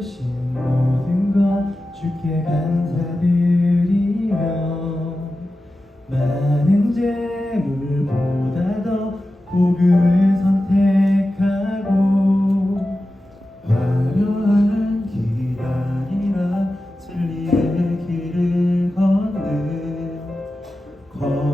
주신 모든 것 주께 감사드리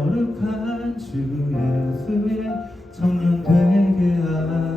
거룩한 주 예수의 청년 되게 하라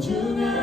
주는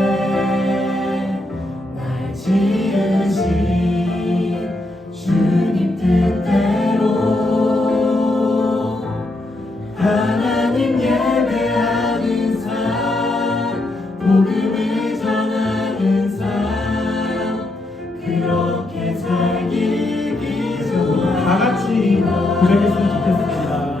그랬으면 좋겠습니다.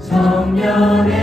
성령의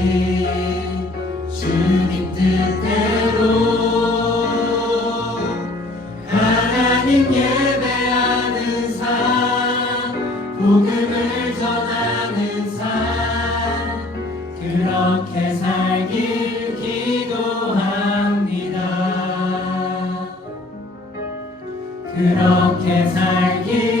그렇게 살기